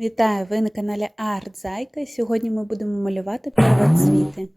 Вітаю! Ви на каналі Арт Зайка. Сьогодні ми будемо малювати первоцвіти,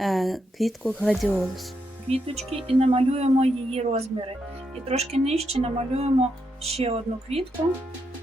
е, квітку гладіолус. квіточки і намалюємо її розміри. І трошки нижче намалюємо ще одну квітку.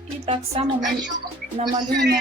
І так само ми намалюємо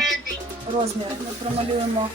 розміри. Ми промалюємо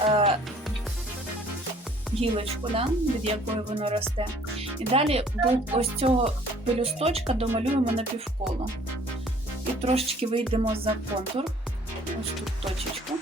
е, гілочку, да, від якої воно росте. І далі ось цього пелюсточка домалюємо на півколо. І трошечки вийдемо за контур. Ось тут точечку.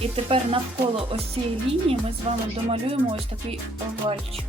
І тепер навколо ось цієї лінії ми з вами домалюємо ось такий овальчик.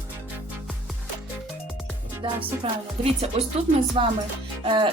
Да, все правильно. Дивіться, ось тут ми з вами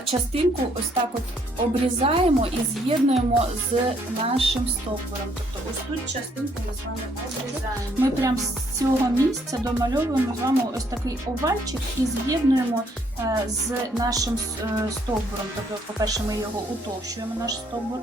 частинку ось так от обрізаємо і з'єднуємо з нашим стовбуром. Тобто ось тут частинку ми з вами обрізаємо. Ми прямо з цього місця домальовуємо з вами ось такий овальчик і з'єднуємо е, з нашим е, стовбуром. Тобто, по-перше, ми його утовщуємо, наш стовбур,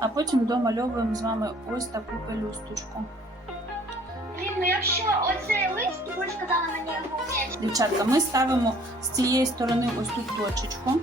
а потім домальовуємо з вами ось таку пелюсточку. Ну якщо оцей лист, ви ж казали мені його вміти. Дівчатка, ми ставимо з цієї сторони ось тут точечку.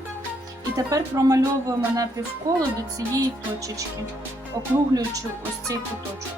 І тепер промальовуємо на півколо до цієї точечки, округлюючи ось цей куточок.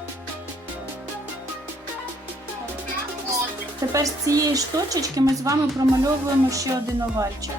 Тепер з цієї ж точечки ми з вами промальовуємо ще один овальчик.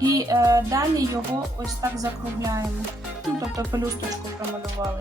І е, далі його ось так закругляємо. Ну, тобто пелюсточку промалювали.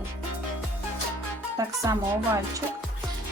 Так само овальчик.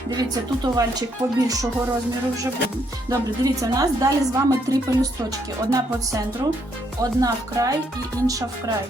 Дивіться, тут овальчик побільшого розміру вже був. Добре, дивіться, у нас далі з вами три пелюсточки. Одна по центру, одна в край і інша в край.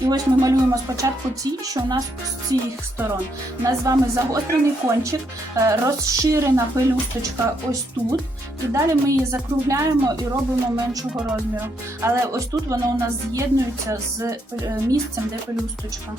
І ось ми малюємо спочатку ті, що у нас з цих сторон. У нас з вами загострений кончик, е, розширена пелюсточка ось тут. І далі ми її закругляємо і робимо меншого розміру. Але ось тут воно у нас з'єднується з е, місцем, де пелюсточка.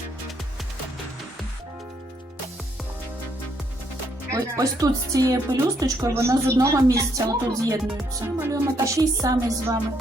Ось, ось тут з цією пелюсточкою воно з одного місця отут з'єднується. Малюємо такий самий з вами.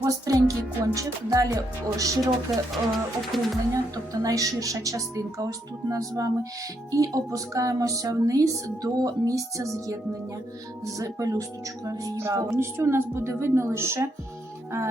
Гостренький кончик, далі о, широке е, округлення, тобто найширша частинка, ось тут у нас з вами, і опускаємося вниз до місця з'єднання з пелюсточкою. Повністю у нас буде видно лише.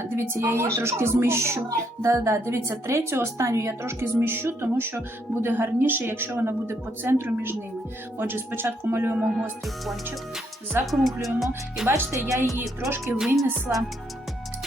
Дивіться, я її трошки зміщу. Да-да, дивіться, третю, останню я трошки зміщу, тому що буде гарніше, якщо вона буде по центру між ними. Отже, спочатку малюємо гострий кончик, закруглюємо. І бачите, я її трошки винесла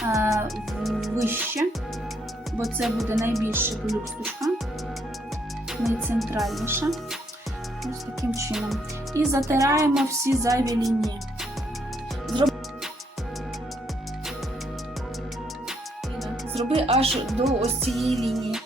а, вище, бо це буде найбільша пелюсточка, найцентральніша. Ось таким чином. І затираємо всі зайві лінії. Зроби аж до ось цієї лінії.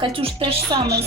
Катюш, теж саме.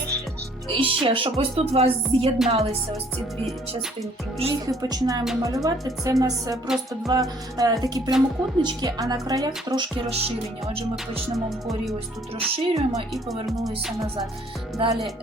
І ще, щоб ось тут у вас з'єдналися ось ці дві частинки. Ми їх і починаємо малювати. Це в нас е, просто два е, такі прямокутнички, а на краях трошки розширені. Отже, ми почнемо вгорі ось тут розширюємо і повернулися назад. Далі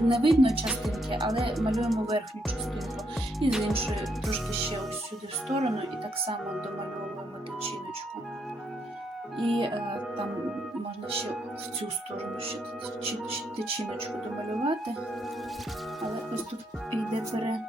не видно частинки, але малюємо верхню частинку. І з іншої трошки ще ось сюди в сторону, і так само домальовуємо тичиночку. І е, там можна ще в цю сторону ще чи- чи- тичиночку домалювати. Але ось тут йде пере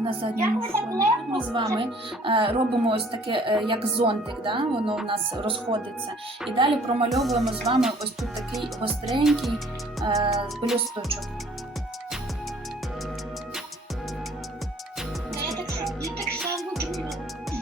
на задньому фоні. Ми з вами е, робимо ось таке, е, як зонтик, да? воно у нас розходиться. І далі промальовуємо з вами ось тут такий гостренький е,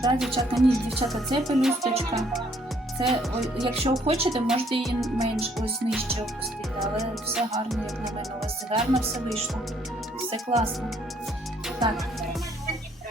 Да, дівчата, ні, дівчата, це пелюсточка. Це, якщо хочете, можете її менш ось нижче опустити, але все гарно, як на мене. У вас гарно все вийшло. Все класно. Так,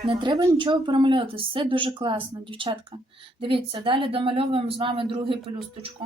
не треба нічого перемальовувати, все дуже класно, дівчатка. Дивіться, далі домальовуємо з вами другий пелюсточку.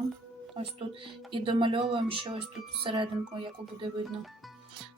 Ось тут. І домальовуємо ще ось тут серединку, яку буде видно.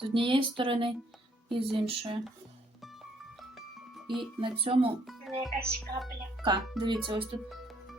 З однієї сторони і з іншої. І на цьому якась капля. Дивіться, ось тут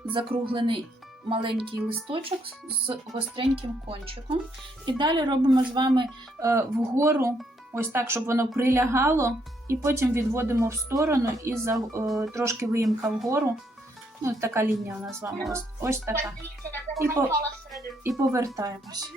закруглений маленький листочок з гостреньким кончиком. І далі робимо з вами е, вгору, ось так, щоб воно прилягало, і потім відводимо в сторону і за, е, трошки виїмка вгору. Ну, така лінія у нас з вами ось, ось така. І по-. І повертаємось.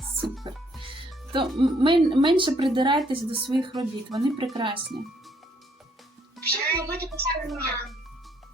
Супер. То менше придирайтесь до своїх робіт, вони прекрасні.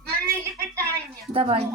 У мене є питання. Давай.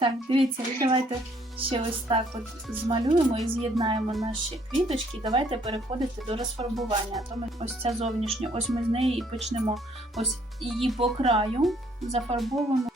Так, дивіться, давайте ще ось так от змалюємо і з'єднаємо наші квіточки. Давайте переходити до розфарбування. То ми ось ця зовнішня, ось ми з неї і почнемо. Ось її по краю зафарбовуємо.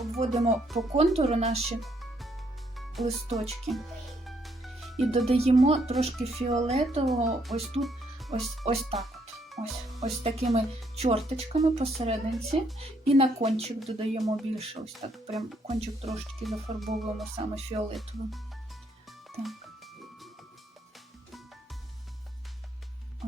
Обводимо по контуру наші листочки і додаємо трошки фіолетового ось тут, ось, ось так. Ось, ось такими чорточками посерединці. І на кончик додаємо більше. Ось так. Прям кончик трошечки зафарбовуємо саме фіолетовим. Так.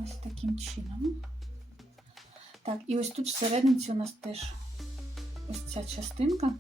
Ось таким чином. Так, і ось тут всерединці у нас теж ось ця частинка.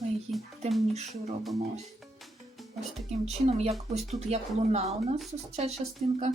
Ми її темнішою робимо ось. Ось таким чином, як ось тут як луна у нас ось ця частинка.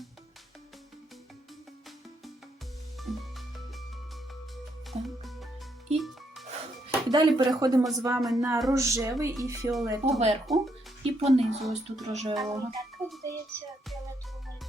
Далі переходимо з вами на рожевий і фіолет поверху і понизу ось тут рожевого. Так, здається, фіолетовому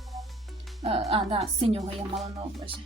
А, а да, синього я мала на увазі.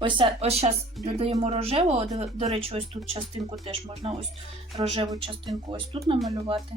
Ось, ось зараз додаємо рожевого. До, до речі, ось тут частинку теж можна ось рожеву частинку ось тут намалювати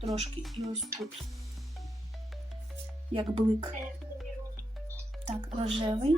трошки і ось тут. Як блик. Так, рожевий.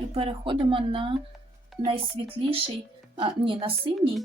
І переходимо на найсвітліший, а, ні, на синій,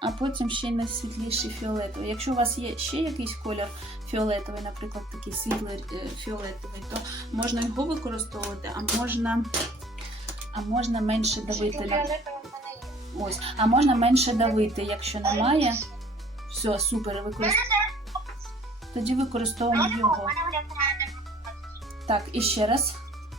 а потім ще й найсвітліший фіолетовий. Якщо у вас є ще якийсь колір фіолетовий, наприклад, такий світлий е, фіолетовий, то можна його використовувати, а можна, а можна менше давити на ось, а можна менше давити, якщо немає. Все, супер, використовуємо. Тоді використовуємо його. Так, і ще раз.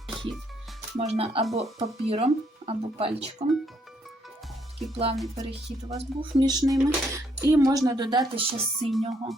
Хід. Можна або папіром, або пальчиком. Такий плавний перехід у вас був між ними. І можна додати ще синього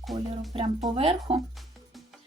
кольору. Прям поверху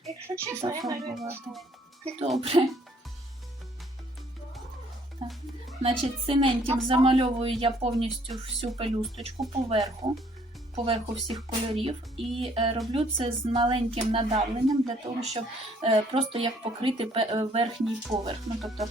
Якщо чесно, я. Добре. Так. Значить, синеньким замальовую я повністю всю пелюсточку поверху, поверху всіх кольорів. І е, роблю це з маленьким надавленням для того, щоб е, просто як покрити е, верхній поверх. Ну, тобто,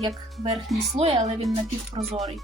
як верхній слой, але він напівпрозорий.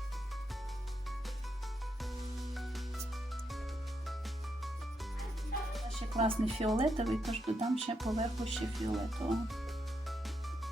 Ще класний фіолетовий, тож додам ще поверху ще фіолетового.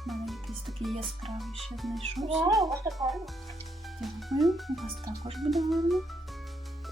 У мене якийсь такий яскравий ще знайшовся. Дякую, у вас також буде гарно.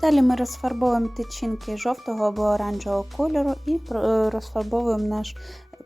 Далі ми розфарбовуємо тичинки жовтого або оранжевого кольору і е, розфарбовуємо наш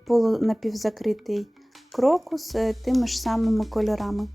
полунапівзакритий крокус е, тими ж самими кольорами.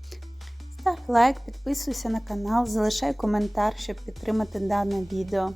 Став лайк, підписуйся на канал, залишай коментар, щоб підтримати дане відео.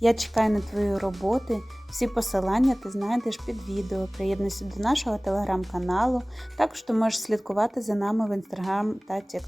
Я чекаю на твої роботи. Всі посилання ти знайдеш під відео. Приєднуйся до нашого телеграм-каналу. Також ти можеш слідкувати за нами в інстаграм та тік